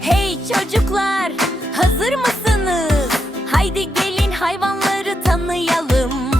Hey çocuklar, hazır mısınız? Haydi gelin hayvanları tanıyalım.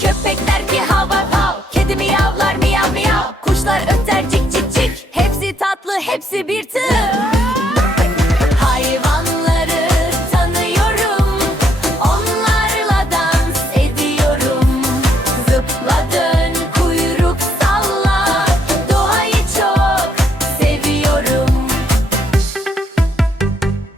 Köpekler ki hav hav hav, kedi miyavlar miyav miyav, kuşlar öter cik cik cik. Hepsi tatlı, hepsi bir tür.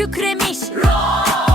Kükremiş. Fil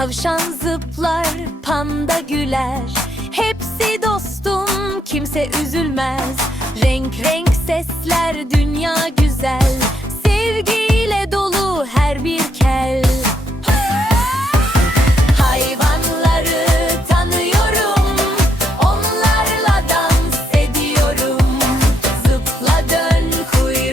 Tavşan zıplar, panda güler. Hepsi dostum, kimse üzülmez. Renk renk sesler, dünya güzel